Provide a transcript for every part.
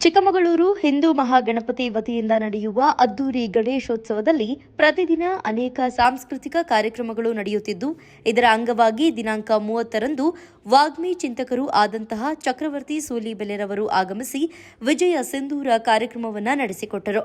ಚಿಕ್ಕಮಗಳೂರು ಹಿಂದೂ ಮಹಾಗಣಪತಿ ವತಿಯಿಂದ ನಡೆಯುವ ಅದ್ದೂರಿ ಗಣೇಶೋತ್ಸವದಲ್ಲಿ ಪ್ರತಿದಿನ ಅನೇಕ ಸಾಂಸ್ಕೃತಿಕ ಕಾರ್ಯಕ್ರಮಗಳು ನಡೆಯುತ್ತಿದ್ದು, ಇದರ ಅಂಗವಾಗಿ ದಿನಾಂಕ ಮೂವತ್ತರಂದು ವಾಗ್ಮಿ ಚಿಂತಕರು ಆದಂತಹ ಚಕ್ರವರ್ತಿ ಸೂಲಿಬೆಲೆರವರು ಆಗಮಿಸಿ ವಿಜಯ ಸಿಂಧೂರ ಕಾರ್ಯಕ್ರಮವನ್ನು ನಡೆಸಿಕೊಟ್ಟರು.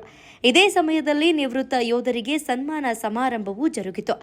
ಇದೇ ಸಮಯದಲ್ಲಿ ನಿವೃತ್ತ ಯೋಧರಿಗೆ ಸನ್ಮಾನ ಸಮಾರಂಭವೂ ಜರುಗಿತು.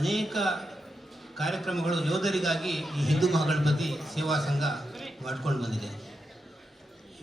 ಅನೇಕ ಕಾರ್ಯಕ್ರಮಗಳು ಯೋಧರಿಗಾಗಿ ಈ ಹಿಂದೂ ಮಹಾಗಣಪತಿ ಸೇವಾ ಸಂಘ ಮಾಡ್ಕೊಂಡು ಬಂದಿದೆ.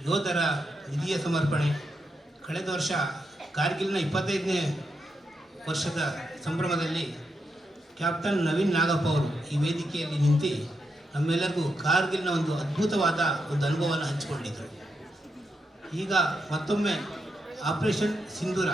ಯೋಧರ ನಿಧಿಯ ಸಮರ್ಪಣೆ. ಕಳೆದ ವರ್ಷ ಕಾರ್ಗಿಲ್ನ ಇಪ್ಪತ್ತೈದನೇ ವರ್ಷದ ಸಂಭ್ರಮದಲ್ಲಿ ಕ್ಯಾಪ್ಟನ್ ನವೀನ್ ನಾಗಪ್ಪ ಅವರು ಈ ವೇದಿಕೆಯಲ್ಲಿ ನಿಂತು ನಮ್ಮೆಲ್ಲರಿಗೂ ಕಾರ್ಗಿಲ್ನ ಒಂದು ಅದ್ಭುತವಾದ ಒಂದು ಅನುಭವವನ್ನು ಹಂಚಿಕೊಂಡಿದ್ದರು. ಈಗ ಮತ್ತೊಮ್ಮೆ ಆಪರೇಷನ್ ಸಿಂಧೂರ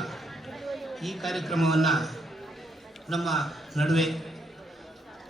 ಈ ಕಾರ್ಯಕ್ರಮವನ್ನು ನಮ್ಮ ನಡುವೆ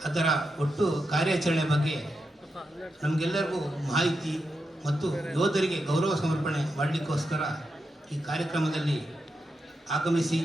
ಅದರ ಒಟ್ಟು ಕಾರ್ಯಾಚರಣೆ ಬಗ್ಗೆ ನಮಗೆಲ್ಲರಿಗೂ ಮಾಹಿತಿ ಮತ್ತು ಯೋಧರಿಗೆ ಗೌರವ ಸಮರ್ಪಣೆ ಮಾಡಲಿಕ್ಕೋಸ್ಕರ ಈ ಕಾರ್ಯಕ್ರಮದಲ್ಲಿ ಆಗಮಿಸಿ,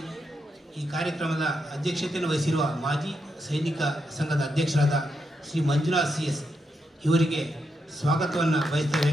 ಈ ಕಾರ್ಯಕ್ರಮದ ಅಧ್ಯಕ್ಷತೆಯನ್ನು ವಹಿಸಿರುವ ಮಾಜಿ ಸೈನಿಕ ಸಂಘದ ಅಧ್ಯಕ್ಷರಾದ ಶ್ರೀ ಮಂಜುನಾಥ್ ಸಿ ಎಸ್ ಇವರಿಗೆ ಸ್ವಾಗತವನ್ನು ಬಯಸ್ತೇವೆ.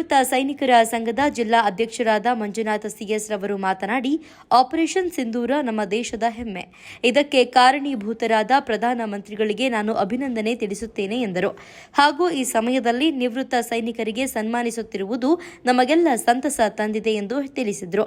ನಿವೃತ್ತ ಸೈನಿಕರ ಸಂಘದ ಜಿಲ್ಲಾ ಅಧ್ಯಕ್ಷರಾದ ಮಂಜುನಾಥ ಸಿಎಸ್ ರವರು ಮಾತನಾಡಿ, ಆಪರೇಷನ್ ಸಿಂಧೂರ ನಮ್ಮ ದೇಶದ ಹೆಮ್ಮೆ. ಇದಕ್ಕೆ ಕಾರಣೀಭೂತರಾದ ಪ್ರಧಾನಮಂತ್ರಿಗಳಿಗೆ ನಾನು ಅಭಿನಂದನೆ ತಿಳಿಸುತ್ತೇನೆ ಎಂದರು. ಹಾಗೂ ಈ ಸಮಯದಲ್ಲಿ ನಿವೃತ್ತ ಸೈನಿಕರಿಗೆ ಸನ್ಮಾನಿಸುತ್ತಿರುವುದು ನಮಗೆಲ್ಲ ಸಂತಸ ತಂದಿದೆ ಎಂದು ತಿಳಿಸಿದರು.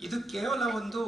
ಇದು ಕೇವಲ ಒಂದು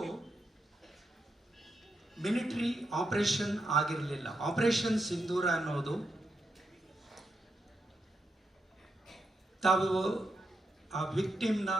ಮಿಲಿಟರಿ ಆಪರೇಷನ್ ಆಗಿರಲಿಲ್ಲ. ಆಪರೇಷನ್ ಸಿಂಧೂರ ಅನ್ನೋದು ತಾವು ಆ ವಿಕ್ಟಿಮ್ನ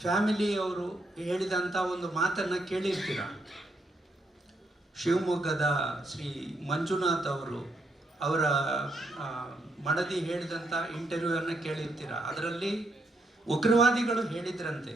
ಫ್ಯಾಮಿಲಿಯವರು ಹೇಳಿದಂಥ ಒಂದು ಮಾತನ್ನು ಕೇಳಿರ್ತೀರ? ಶಿವಮೊಗ್ಗದ ಶ್ರೀ ಮಂಜುನಾಥ್ ಅವರು ಅವರ ಮಡದಿ ಹೇಳಿದಂಥ ಇಂಟರ್ವ್ಯೂವನ್ನು ಕೇಳಿರ್ತೀರ? ಅದರಲ್ಲಿ ಉಗ್ರವಾದಿಗಳು ಹೇಳಿದ್ರಂತೆ.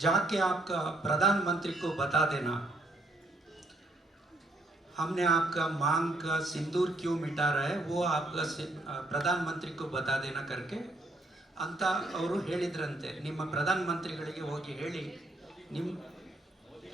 ಜಾಕೆ ಆಪ್ಕ ಪ್ರಧಾನ ಮಂತ್ರಿಗೂ ಬತಾದೇನಾ? हमने आपका मांग का सिंदूर क्यों मिटा रहा है वो आपका सि- आ, प्रधानमंत्री को बता देना करके ಅಂತ ಅವರು ಹೇಳಿದ್ರಂತೆ ನಿಮ್ಮ ಪ್ರಧಾನಮಂತ್ರಿಗಳಿಗೆ ಹೋಗಿ ಹೇಳಿ ನಿಮ್ಮ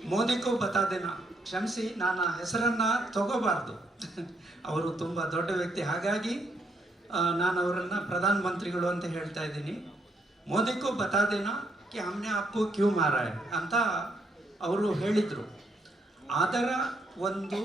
ಮೋದಿಗೂ ಬತಾದೇನ ಕ್ಷಮಿಸಿ ನಾನು ಆ ಹೆಸರನ್ನ ತಗೋಬಾರ್ದು ಅವರು ತುಂಬ ದೊಡ್ಡ ವ್ಯಕ್ತಿ ಹಾಗಾಗಿ ಆ, ನಾನು ಅವರನ್ನು ಪ್ರಧಾನಮಂತ್ರಿಗಳು ಅಂತ ಹೇಳ್ತಾ ಇದ್ದೀನಿ ಮೋದಿಗೂ ಬತಾದೇನ ಕಿ ಹಮ್ನೆ ಆಪ್ಕೋ ಕ್ಯೂ ಮಾರ ಹೈ ಅಂತ ಅವರು ಹೇಳಿದರು ಅದರ ಒಂದು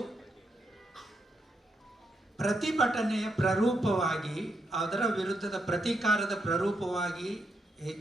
ಪ್ರತಿಭಟನೆಯ ಪ್ರರೂಪವಾಗಿ, ಅದರ ವಿರುದ್ಧದ ಪ್ರತೀಕಾರದ ಪ್ರರೂಪವಾಗಿ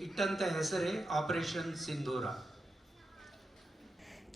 ಇಟ್ಟಂತ ಹೆಸರೇ ಆಪರೇಷನ್ ಸಿಂಧೂರ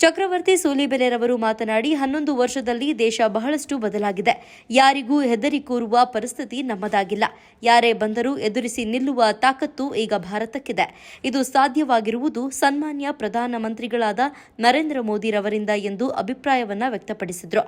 ಚಕ್ರವರ್ತಿ ಸೂಲಿಬೆಲೆರವರು ಮಾತನಾಡಿ, ಹನ್ನೊಂದು ವರ್ಷದಲ್ಲಿ ದೇಶ ಬಹಳಷ್ಟು ಬದಲಾಗಿದೆ. ಯಾರಿಗೂ ಹೆದರಿ ಕೂರುವ ಪರಿಸ್ಥಿತಿ ನಮ್ಮದಾಗಿಲ್ಲ. ಯಾರೇ ಬಂದರೂ ಎದುರಿಸಿ ನಿಲ್ಲುವ ತಾಕತ್ತು ಈಗ ಭಾರತಕ್ಕಿದೆ. ಇದು ಸಾಧ್ಯವಾಗಿರುವುದು ಸನ್ಮಾನ್ಯ ಪ್ರಧಾನಮಂತ್ರಿಗಳಾದ ನರೇಂದ್ರ ಮೋದಿರವರಿಂದ ಎಂದು ಅಭಿಪ್ರಾಯವನ್ನು ವ್ಯಕ್ತಪಡಿಸಿದರು.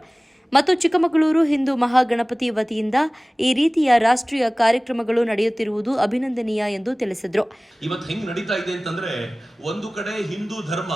ಮತ್ತು ಚಿಕ್ಕಮಗಳೂರು ಹಿಂದೂ ಮಹಾಗಣಪತಿ ವತಿಯಿಂದ ಈ ರೀತಿಯ ರಾಷ್ಟ್ರೀಯ ಕಾರ್ಯಕ್ರಮಗಳು ನಡೆಯುತ್ತಿರುವುದು ಅಭಿನಂದನೀಯ ಎಂದು ತಿಳಿಸಿದರು. ಇವತ್ತು ಹೆಂಗ್ ನಡೀತಾ ಇದೆ ಅಂತಂದ್ರೆ ಒಂದು ಕಡೆ ಹಿಂದೂ ಧರ್ಮ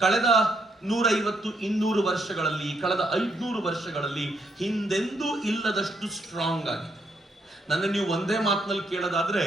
ಕಳೆದ ನೂರೈವತ್ತು ಇನ್ನೂರು ವರ್ಷಗಳಲ್ಲಿ, ಕಳೆದ ಐದ್ನೂರು ವರ್ಷಗಳಲ್ಲಿ ಹಿಂದೆಂದೂ ಇಲ್ಲದಷ್ಟು ಸ್ಟ್ರಾಂಗ್ ಆಗಿದೆ. ನನ್ನ ನೀವು ಒಂದೇ ಮಾತಿನಲ್ಲಿ ಕೇಳೋದಾದ್ರೆ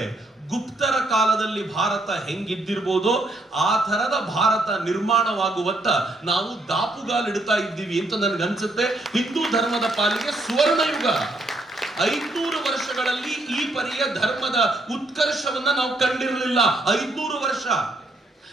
ಗುಪ್ತರ ಕಾಲದಲ್ಲಿ ಭಾರತ ಹೆಂಗಿದ್ದಿರ್ಬೋದು, ಆ ಥರದ ಭಾರತ ನಿರ್ಮಾಣವಾಗುವತ್ತ ನಾವು ದಾಪುಗಾಲಿಡ್ತಾ ಇದ್ದೀವಿ ಅಂತ ನನಗನ್ಸುತ್ತೆ. ಹಿಂದೂ ಧರ್ಮದ ಪಾಲಿಗೆ ಸುವರ್ಣಯುಗ. ಐದ್ನೂರು ವರ್ಷಗಳಲ್ಲಿ ಈ ಪರಿಯ ಧರ್ಮದ ಉತ್ಕರ್ಷವನ್ನ ನಾವು ಕಂಡಿರಲಿಲ್ಲ. ಐದ್ನೂರು ವರ್ಷ.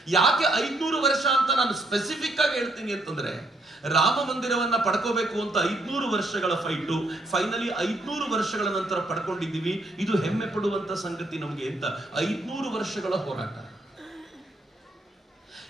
ಯಾಕೆ ಐದ್ನೂರು ವರ್ಷ ಅಂತ ನಾನು ಸ್ಪೆಸಿಫಿಕ್ ಆಗಿ ಹೇಳ್ತೀನಿ ಅಂತಂದ್ರೆ, ರಾಮ ಮಂದಿರವನ್ನ ಪಡ್ಕೋಬೇಕು ಅಂತ ಐದ್ನೂರು ವರ್ಷಗಳ ಫೈಟು ಫೈನಲಿ ಐದ್ನೂರು ವರ್ಷಗಳ ನಂತರ ಪಡ್ಕೊಂಡಿದ್ದೀವಿ, ಇದು ಹೆಮ್ಮೆ ಪಡುವಂತ ಸಂಗತಿ ನಮಗೆ ಅಂತ ಐದ್ನೂರು ವರ್ಷಗಳ ಹೋರಾಟ.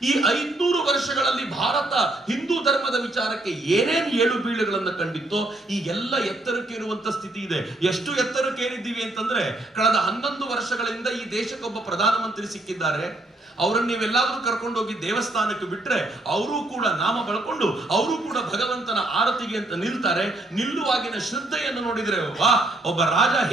ಈ ಐದ್ನೂರು ವರ್ಷಗಳಲ್ಲಿ ಭಾರತ ಹಿಂದೂ ಧರ್ಮದ ವಿಚಾರಕ್ಕೆ ಏನೇನು ಏಳು ಬೀಳುಗಳನ್ನು ಕಂಡಿತ್ತೋ, ಈ ಎಲ್ಲ ಎತ್ತರಕ್ಕೇರುವಂತ ಸ್ಥಿತಿ ಇದೆ. ಎಷ್ಟು ಎತ್ತರಕ್ಕೇರಿದ್ದೀವಿ ಅಂತಂದ್ರೆ, ಕಳೆದ ಹನ್ನೊಂದು ವರ್ಷಗಳಿಂದ ಈ ದೇಶಕ್ಕೊಬ್ಬ ಪ್ರಧಾನಮಂತ್ರಿ ಸಿಕ್ಕಿದ್ದಾರೆ. ಅವರನ್ನು ನೀವೆಲ್ಲಾದರೂ ಕರ್ಕೊಂಡು ಹೋಗಿ ದೇವಸ್ಥಾನಕ್ಕೆ ಬಿಟ್ರೆ ಅವರೂ ಕೂಡ ನಾಮ ಬಳ್ಕೊಂಡು ಅವರೂ ಕೂಡ ಭಗವಂತನ ಆರತಿಗೆ ಅಂತ ನಿಲ್ತಾರೆ. ನಿಲ್ಲುವಾಗಿನ ಶ್ರದ್ಧೆಯನ್ನು ನೋಡಿದರೆ ವಾ ಒಬ್ಬ ರಾಜ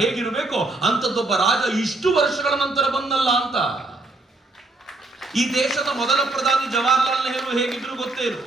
ಹೇಗಿರಬೇಕೋ? ಅಂಥದ್ದೊಬ್ಬ ರಾಜ ಇಷ್ಟು ವರ್ಷಗಳ ನಂತರ ಬಂದಲ್ಲ ಅಂತ. ಈ ದೇಶದ ಮೊದಲ ಪ್ರಧಾನಿ ಜವಾಹರ್ಲಾಲ್ ನೆಹರು ಹೇಗಿದ್ರು ಗೊತ್ತೇ ಇಲ್ಲ.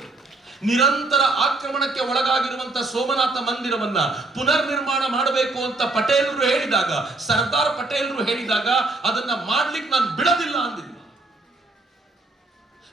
ನಿರಂತರ ಆಕ್ರಮಣಕ್ಕೆ ಒಳಗಾಗಿರುವಂತಹ ಸೋಮನಾಥ ಮಂದಿರವನ್ನ ಪುನರ್ ನಿರ್ಮಾಣ ಮಾಡಬೇಕು ಅಂತ ಪಟೇಲರು ಹೇಳಿದಾಗ, ಸರ್ದಾರ್ ಪಟೇಲರು ಹೇಳಿದಾಗ, ಅದನ್ನ ಮಾಡ್ಲಿಕ್ಕೆ ನಾನು ಬಿಡೋದಿಲ್ಲ ಅಂದಿದ್ದ.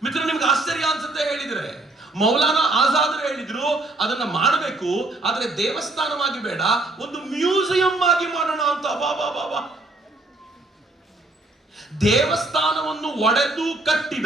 ಮಿತ್ರ ನಿಮ್ಗೆ ಆಶ್ಚರ್ಯ ಅನ್ಸುತ್ತೆ ಹೇಳಿದ್ರೆ. ಮೌಲಾನ ಆಜಾದ್ ಹೇಳಿದ್ರು, ಅದನ್ನ ಮಾಡಬೇಕು, ಆದ್ರೆ ದೇವಸ್ಥಾನವಾಗಿ ಬೇಡ, ಒಂದು ಮ್ಯೂಸಿಯಂ ಆಗಿ ಮಾಡೋಣ ಅಂತ. ಬಾ ಬಾ ಬಾ ಬಾ. ದೇವಸ್ಥಾನವನ್ನು ಒಡೆದು ಕಟ್ಟಿದ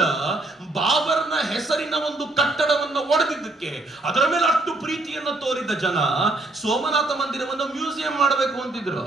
ಬಾಬರ್ನ ಹೆಸರಿನ ಒಂದು ಕಟ್ಟಡವನ್ನು ಒಡೆದಿದ್ದಕ್ಕೆ, ಅದರ ಮೇಲೆ ಅಷ್ಟು ಪ್ರೀತಿಯನ್ನು ತೋರಿದ ಜನ ಸೋಮನಾಥ ಮಂದಿರವನ್ನು ಮ್ಯೂಸಿಯಂ ಮಾಡಬೇಕು ಅಂತಿದ್ರು.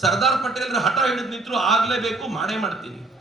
ಸರ್ದಾರ್ ಪಟೇಲ್ರ ಹಠ ಹಿಡಿದು ನಿಂತರು, ಆಗ್ಲೇಬೇಕು, ಮಾಡೇ ಮಾಡ್ತೀನಿ.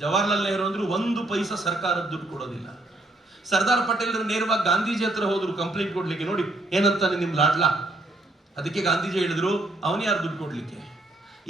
ಜವಾಹರ್ಲಾಲ್ ನೆಹರು ಅಂದ್ರು ಒಂದು ಪೈಸಾ ಸರ್ಕಾರದ ದುಡ್ಡು ಕೊಡೋದಿಲ್ಲ. ಸರ್ದಾರ್ ಪಟೇಲ್ರು ನೇರವಾಗಿ ಗಾಂಧೀಜಿ ಹತ್ರ ಹೋದ್ರು ಕಂಪ್ಲೇಂಟ್ ಕೊಡ್ಲಿಕ್ಕೆ. ನೋಡಿ, ಏನಂತಾನೆ ನಿಮ್ ಲಾಡ್ಲಾ? ಅದಕ್ಕೆ ಗಾಂಧೀಜಿ ಹೇಳಿದ್ರು, ಅವನು ಯಾರು ದುಡ್ಡು ಕೊಡ್ಲಿಕ್ಕೆ?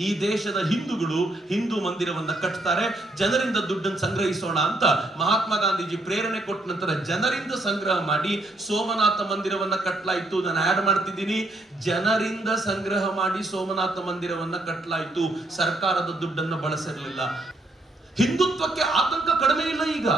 ಈ ದೇಶದ ಹಿಂದೂಗಳು ಹಿಂದೂ ಮಂದಿರವನ್ನ ಕಟ್ತಾರೆ, ಜನರಿಂದ ದುಡ್ಡನ್ನು ಸಂಗ್ರಹಿಸೋಣ ಅಂತ ಮಹಾತ್ಮ ಗಾಂಧೀಜಿ ಪ್ರೇರಣೆ ಕೊಟ್ಟ ನಂತರ ಜನರಿಂದ ಸಂಗ್ರಹ ಮಾಡಿ ಸೋಮನಾಥ ಮಂದಿರವನ್ನ ಕಟ್ಟಲಾಯಿತು ನಾನು ಆಡ್ ಮಾಡ್ತಿದ್ದೀನಿ. ಜನರಿಂದ ಸಂಗ್ರಹ ಮಾಡಿ ಸೋಮನಾಥ ಮಂದಿರವನ್ನ ಕಟ್ಟಲಾಯಿತು ಸರ್ಕಾರದ ದುಡ್ಡನ್ನು ಬಳಸಿರಲಿಲ್ಲ. ಹಿಂದುತ್ವಕ್ಕೆ ಆತಂಕ ಕಡಿಮೆ ಇಲ್ಲ ಈಗ.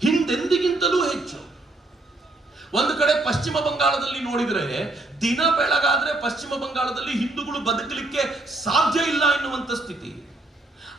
ಹಿಂದೆಂದಿಗಿಂತಲೂ ಹೆಚ್ಚು. ಒಂದು ಕಡೆ ಪಶ್ಚಿಮ ಬಂಗಾಳದಲ್ಲಿ ನೋಡಿದರೆ ದಿನ ಬೆಳಗಾದ್ರೆ ಪಶ್ಚಿಮ ಬಂಗಾಳದಲ್ಲಿ ಹಿಂದೂಗಳು ಬದುಕಲಿಕ್ಕೆ ಸಾಧ್ಯ ಇಲ್ಲ ಎನ್ನುವಂತ ಸ್ಥಿತಿ.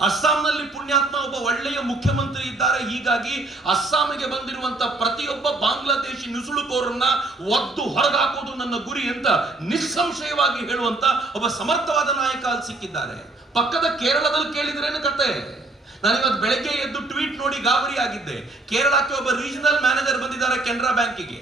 ಅಸ್ಸಾಂನಲ್ಲಿ ಪುಣ್ಯಾತ್ಮ ಒಬ್ಬ ಒಳ್ಳೆಯ ಮುಖ್ಯಮಂತ್ರಿ ಇದ್ದಾರೆ. ಹೀಗಾಗಿ ಅಸ್ಸಾಮಿಗೆ ಬಂದಿರುವಂತ ಪ್ರತಿಯೊಬ್ಬ ಬಾಂಗ್ಲಾದೇಶಿ ನುಸುಳುಕೋರನ್ನ ಒದ್ದು ಹೊರಗಾಕೋದು ನನ್ನ ಗುರಿ ಅಂತ ನಿಸ್ಸಂಶಯವಾಗಿ ಹೇಳುವಂತ ಒಬ್ಬ ಸಮರ್ಥವಾದ ನಾಯಕ ಅಲ್ಲಿ ಸಿಕ್ಕಿದ್ದಾರೆ. ಪಕ್ಕದ ಕೇರಳದಲ್ಲಿ ಕೇಳಿದ್ರೇನು ಕತೆ? ನಾನು ಇವತ್ತು ಬೆಳಗ್ಗೆ ಎದ್ದು ಟ್ವೀಟ್ ನೋಡಿ ಗಾಬರಿ ಆಗಿದ್ದೆ. ಕೇರಳಕ್ಕೆ ಒಬ್ಬ ರೀಜನಲ್ ಮ್ಯಾನೇಜರ್ ಬಂದಿದ್ದಾರೆ ಕೆನರಾ ಬ್ಯಾಂಕಿಗೆ.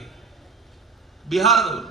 ಬಿಹಾರದವರು.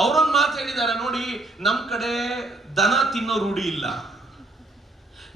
ಅವರೊಂದು ಮಾತು ಹೇಳಿದ್ದಾರೆ, ನೋಡಿ ನಮ್ಮ ಕಡೆ ದನ ತಿನ್ನೋ ರೂಢಿ ಇಲ್ಲ.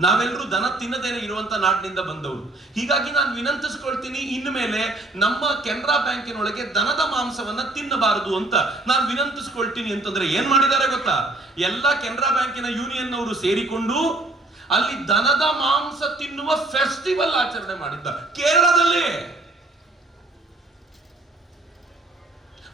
ನಾವೆಲ್ಲರೂ ದನ ತಿನ್ನದೇನೆ ಇರುವಂತ ನಾಡಿನಿಂದ ಬಂದವರು. ಹೀಗಾಗಿ ನಾನು ವಿನಂತಿಸ್ಕೊಳ್ತೀನಿ, ಇನ್ಮೇಲೆ ನಮ್ಮ ಕೆನರಾ ಬ್ಯಾಂಕಿನೊಳಗೆ ದನದ ಮಾಂಸವನ್ನ ತಿನ್ನಬಾರದು ಅಂತ ನಾನು ವಿನಂತಿಸ್ಕೊಳ್ತೀನಿ ಅಂತಂದ್ರೆ ಏನ್ ಮಾಡಿದ್ದಾರೆ ಗೊತ್ತಾ? ಎಲ್ಲ ಕೆನರಾ ಬ್ಯಾಂಕಿನ ಯೂನಿಯನ್ ಅವರು ಸೇರಿಕೊಂಡು ಅಲ್ಲಿ ದನದ ಮಾಂಸ ತಿನ್ನುವ ಫೆಸ್ಟಿವಲ್ ಆಚರಣೆ ಮಾಡಿದ್ದ. ಕೇರಳದಲ್ಲಿ.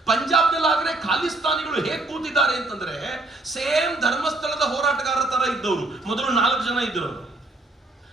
ಪಂಜಾಬ್ನಲ್ಲಾದ್ರೆ ಖಾಲಿಸ್ತಾನಿಗಳು ಹೇಗೆ ಕೂತಿದ್ದಾರೆ ಅಂತಂದ್ರೆ, ಸೇಮ್ ಧರ್ಮಸ್ಥಳದ ಹೋರಾಟಗಾರರ ತರ ಇದ್ದವರು. ಮೊದಲು ನಾಲ್ಕು ಜನ ಇದ್ರು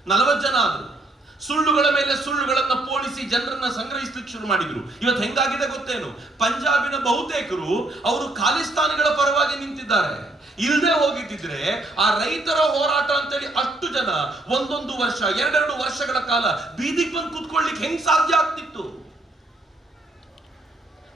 ನಲವತ್ತು ಜನ ಆದ್ರು. ಸುಳ್ಳುಗಳ ಮೇಲೆ ಸುಳ್ಳುಗಳನ್ನ ಪೋಣಿಸಿ ಜನರನ್ನ ಸಂಗ್ರಹಿಸ್ಲಿಕ್ಕೆ ಶುರು ಮಾಡಿದ್ರು. ಇವತ್ತು ಹೆಂಗಾಗಿದೆ ಗೊತ್ತೇನು? ಪಂಜಾಬಿನ ಬಹುತೇಕರು ಅವರು ಖಾಲಿಸ್ತಾನಿಗಳ ಪರವಾಗಿ ನಿಂತಿದ್ದಾರೆ. ಇಲ್ಲದೆ ಹೋಗಿದ್ದಿದ್ರೆ ಆ ರೈತರ ಹೋರಾಟ ಅಂತೇಳಿ ಅಷ್ಟು ಜನ ಒಂದೊಂದು ವರ್ಷ, ಎರಡೆರಡು ವರ್ಷಗಳ ಕಾಲ ಬೀದಿಗೆ ಬಂದು ಕೂತ್ಕೊಳ್ಳಿಕ್ಕೆ ಹೆಂಗ್ ಸಾಧ್ಯ ಆಗ್ತಿತ್ತು?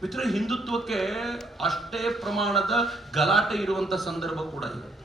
ಮಿತ್ರ ಹಿಂದುತ್ವಕ್ಕೆ ಅಷ್ಟೇ ಪ್ರಮಾಣದ ಗಲಾಟೆ ಇರುವಂತ ಸಂದರ್ಭ ಕೂಡ ಇದೆ.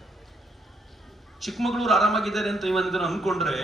ಚಿಕ್ಕಮಗಳೂರು ಆರಾಮಾಗಿದ್ದಾರೆ ಅಂತ ಇವತ್ತು ಅನ್ಕೊಂಡ್ರೆ,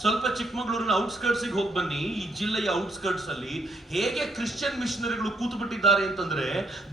ಸ್ವಲ್ಪ ಚಿಕ್ಕಮಗಳೂರಿನ ಔಟ್ಸ್ಕರ್ಟ್ಸಿಗೆ ಹೋಗಿ ಬನ್ನಿ, ಈ ಜಿಲ್ಲೆಯ ಔಟ್ಸ್ಕರ್ಟ್ಸ್ ಅಲ್ಲಿ ಹೇಗೆ ಕ್ರಿಶ್ಚಿಯನ್ ಮಿಷನರಿಗಳು ಕೂತು ಬಿಟ್ಟಿದ್ದಾರೆ ಅಂತಂದ್ರೆ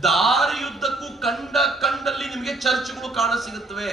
ದಾರಿಯುದ್ದಕ್ಕೂ ಕಂಡ ಕಂಡಲ್ಲಿ ನಿಮಗೆ ಚರ್ಚ್ಗಳು ಕಾಣ ಸಿಗುತ್ತವೆ.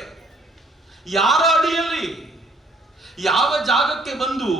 ಯಾರ ಅಡಿಯಲ್ಲಿ? ಯಾವ ಜಾಗಕ್ಕೆ ಬಂದು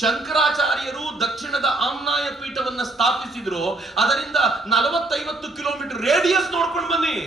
ಶಂಕರಾಚಾರ್ಯರು ದಕ್ಷಿಣದ ಆಮ್ನಾಯ ಪೀಠವನ್ನ ಸ್ಥಾಪಿಸಿದ್ರು, ಅದರಿಂದ ನಲವತ್ತೈವತ್ತು ಕಿಲೋಮೀಟರ್ ರೇಡಿಯಸ್ ನೋಡ್ಕೊಂಡು ಬನ್ನಿ.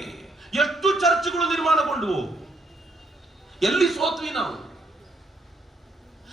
ಎಷ್ಟು ಚರ್ಚ್ಗಳು ನಿರ್ಮಾಣಗೊಂಡವು? ಎಲ್ಲಿ ಸೋತ್ವಿ ನಾವು?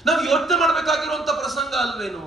ನಾವು ಯೋಚನೆ ಮಾಡಬೇಕಾಗಿರುವಂತ ಪ್ರಸಂಗ ಅಲ್ವೇನು?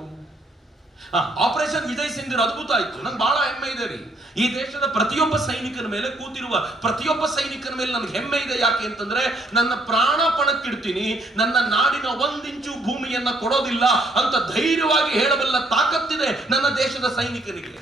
ಆಪರೇಷನ್ ವಿಜಯ್ ಸಿಂಧೂರ್ ಅದ್ಭುತ ಆಯ್ತು. ನಂಗೆ ಬಹಳ ಹೆಮ್ಮೆ ಇದೆ ರೀ. ಈ ದೇಶದ ಪ್ರತಿಯೊಬ್ಬ ಸೈನಿಕನ ಮೇಲೆ ಕೂತಿರುವ ಪ್ರತಿಯೊಬ್ಬ ಸೈನಿಕನ ಮೇಲೆ ನನಗೆ ಹೆಮ್ಮೆ ಇದೆ ಯಾಕೆ ಅಂತಂದ್ರೆ ನನ್ನ ಪ್ರಾಣ ಪಣಕ್ಕಿಡ್ತೀನಿ. ನನ್ನ ನಾಡಿನ ಒಂದಿಂಚು ಭೂಮಿಯನ್ನ ಕೊಡೋದಿಲ್ಲ ಅಂತ ಧೈರ್ಯವಾಗಿ ಹೇಳಬಲ್ಲ ತಾಕತ್ತಿದೆ ನನ್ನ ದೇಶದ ಸೈನಿಕನಿಗೆ.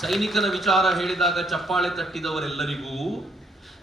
ಸೈನಿಕನ ವಿಚಾರ ಹೇಳಿದಾಗ ಚಪ್ಪಾಳೆ ತಟ್ಟಿದವರೆಲ್ಲರಿಗೂ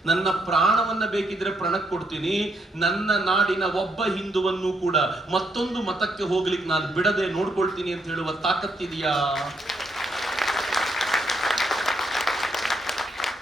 ನನ್ನ ಪ್ರಾಣವನ್ನ ಬೇಕಿದ್ರೆ ಪ್ರಣಕ್ ಕೊಡ್ತೀನಿ. ನನ್ನ ನಾಡಿನ ಒಬ್ಬ ಹಿಂದುವನ್ನು ಕೂಡ ಮತ್ತೊಂದು ಮತಕ್ಕೆ ಹೋಗ್ಲಿಕ್ಕೆ ನಾನು ಬಿಡದೆ ನೋಡ್ಕೊಳ್ತೀನಿ ಅಂತ ಹೇಳುವ ತಾಕತ್ತಿದೆಯಾ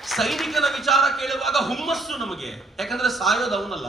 ಸೈನಿಕನ ವಿಚಾರ ಕೇಳುವಾಗ ಹುಮ್ಮಸ್ಸು ನಮಗೆ. ಯಾಕಂದ್ರೆ ಸಾಯೋದು ಅವನಲ್ಲ.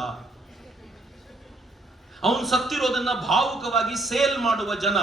ಅವನು ಸತ್ತಿರೋದನ್ನ ಭಾವುಕವಾಗಿ ಸೇಲ್ ಮಾಡುವ ಜನ.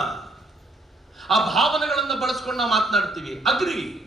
ಆ ಭಾವನೆಗಳನ್ನ ಬಳಸ್ಕೊಂಡು ನಾವು ಮಾತನಾಡ್ತೀವಿ. ಅಗ್ರಿ.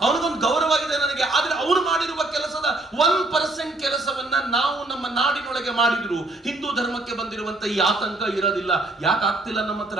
ಅವನಿಗೊಂದು ಗೌರವ ಇದೆ ನನಗೆ. ಆದ್ರೆ ಅವನು ಮಾಡಿರುವ ಕೆಲಸದ ಒನ್ ಪರ್ಸೆಂಟ್ ಕೆಲಸವನ್ನ ನಾವು ನಮ್ಮ ನಾಡಿನೊಳಗೆ ಮಾಡಿದ್ರು, ಹಿಂದೂ ಧರ್ಮಕ್ಕೆ ಬಂದಿರುವಂತ ಈ ಆತಂಕ ಇರೋದಿಲ್ಲ. ಯಾಕೆ ಆಗ್ತಿಲ್ಲ ನಮ್ಮ ಹತ್ರ?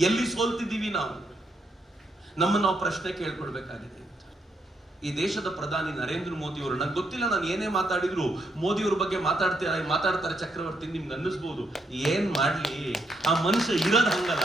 ಎಲ್ಲಿ ಸೋಲ್ತಿದ್ದೀವಿ ನಾವು? ನಮ್ಮ ನಾವು ಪ್ರಶ್ನೆ ಕೇಳ್ಕೊಳ್ಬೇಕಾಗಿದೆ ಈ ದೇಶದ ಪ್ರಧಾನಿ ನರೇಂದ್ರ ಮೋದಿ ಅವರು ಗೊತ್ತಿಲ್ಲ ನಾನು ಏನೇ ಮಾತಾಡಿದ್ರು. ಮೋದಿ ಅವ್ರ ಬಗ್ಗೆ ಮಾತಾಡ್ತಾರೆ? ಮಾತಾಡ್ತಾರೆ ಚಕ್ರವರ್ತಿ, ನಿಮ್ಗೆ ಅನ್ನಿಸ್ಬೋದು. ಏನ್ ಮಾಡ್ಲಿ? ಆ ಮನುಷ್ಯ ಇರೋದ್ ಹಂಗಲ್ಲ.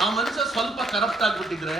ಆ ಮನುಷ್ಯ ಸ್ವಲ್ಪ ಕರಪ್ಟ್ ಆಗ್ಬಿಟ್ಟಿದ್ರೆ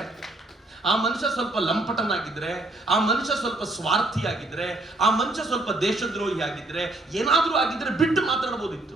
ಆ ಮನುಷ್ಯ ಸ್ವಲ್ಪ ಲಂಪಟನಾಗಿದ್ರೆ, ಆ ಮನುಷ್ಯ ಸ್ವಲ್ಪ ಸ್ವಾರ್ಥಿ ಆಗಿದ್ರೆ ಆ ಮನುಷ್ಯ ಸ್ವಲ್ಪ ದೇಶದ್ರೋಹಿ ಆಗಿದ್ರೆ ಏನಾದರೂ ಆಗಿದ್ರೆ ಬಿಟ್ಟು ಮಾತಾಡ್ಬೋದಿತ್ತು.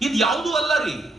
ಇದು ಯಾವುದೂ ಅಲ್ಲ ರೀ.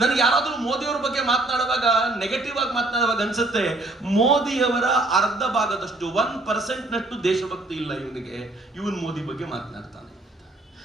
ನನಗೆ ಯಾರಾದರೂ ಮೋದಿಯವ್ರ ಬಗ್ಗೆ ಮಾತನಾಡುವಾಗ ನೆಗೆಟಿವ್ ಆಗಿ ಮಾತನಾಡುವಾಗ ಅನ್ಸುತ್ತೆ, ಮೋದಿಯವರ ಅರ್ಧ ಭಾಗದಷ್ಟು ಒನ್ ಪರ್ಸೆಂಟ್ ನಷ್ಟು ದೇಶಭಕ್ತಿ ಇಲ್ಲ ಇವನಿಗೆ. ಇವನ್ ಮೋದಿ ಬಗ್ಗೆ ಮಾತನಾಡ್ತಾನೆ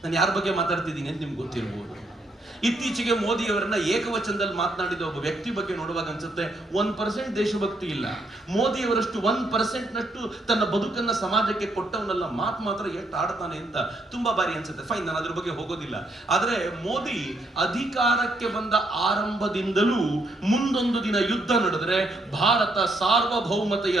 ನಾನು ಯಾರ ಬಗ್ಗೆ ಮಾತಾಡ್ತಿದ್ದೀನಿ ಅಂತ ನಿಮ್ಗೆ ಗೊತ್ತಿರ್ಬೋದು. ಇತ್ತೀಚೆಗೆ ಮೋದಿಯವರನ್ನ ಏಕವಚನದಲ್ಲಿ ಮಾತನಾಡಿದ ಒಬ್ಬ ವ್ಯಕ್ತಿ ಬಗ್ಗೆ ನೋಡುವಾಗ ಅನ್ಸುತ್ತೆ ಒನ್ ಪರ್ಸೆಂಟ್ ದೇಶಭಕ್ತಿ ಇಲ್ಲ. ಮೋದಿಯವರಷ್ಟು ಒನ್ ಪರ್ಸೆಂಟ್ ನಷ್ಟು ತನ್ನ ಬದುಕನ್ನ ಸಮಾಜಕ್ಕೆ ಕೊಟ್ಟವನಲ್ಲ, ಮಾತು ಮಾತ್ರ ಎಷ್ಟು ಆಡ್ತಾನೆ ಅಂತ ತುಂಬಾ ಬಾರಿ ಅನ್ಸುತ್ತೆ. ಫೈನ್ ನಾನು ಅದ್ರ ಬಗ್ಗೆ ಹೋಗೋದಿಲ್ಲ. ಆದ್ರೆ ಮೋದಿ ಅಧಿಕಾರಕ್ಕೆ ಬಂದ ಆರಂಭದಿಂದಲೂ ಮುಂದೊಂದು ದಿನ ಯುದ್ಧ ನಡೆದ್ರೆ ಭಾರತ ಸಾರ್ವಭೌಮತೆಯ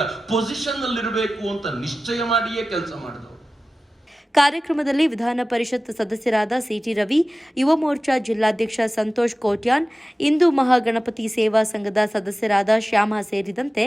ಪೊಸಿಷನ್ ಅಲ್ಲಿರಬೇಕು ಅಂತ ನಿಶ್ಚಯ ಮಾಡಿಯೇ ಕೆಲಸ ಮಾಡಿದವರು. ಕಾರ್ಯಕ್ರಮದಲ್ಲಿ ವಿಧಾನ ಪರಿಷತ್ ಸದಸ್ಯರಾದ ಸಿಟಿ ರವಿ, ಯುವ ಮೋರ್ಚಾ ಜಿಲ್ಲಾಧ್ಯಕ್ಷ ಸಂತೋಷ್ ಕೋಟ್ಯಾನ್ ಇಂದು ಮಹಾಗಣಪತಿ ಸೇವಾ ಸಂಘದ ಸದಸ್ಯರಾದ ಶ್ಯಾಮ ಸೇರಿದಂತೆ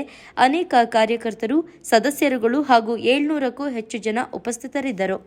ಅನೇಕ ಕಾರ್ಯಕರ್ತರು, ಸದಸ್ಯರುಗಳು ಹಾಗೂ ಏಳ್ನೂರಕ್ಕೂ ಹೆಚ್ಚು ಜನ ಉಪಸ್ಥಿತರಿದ್ದರು.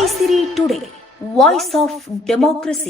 Aisiri today, voice of democracy.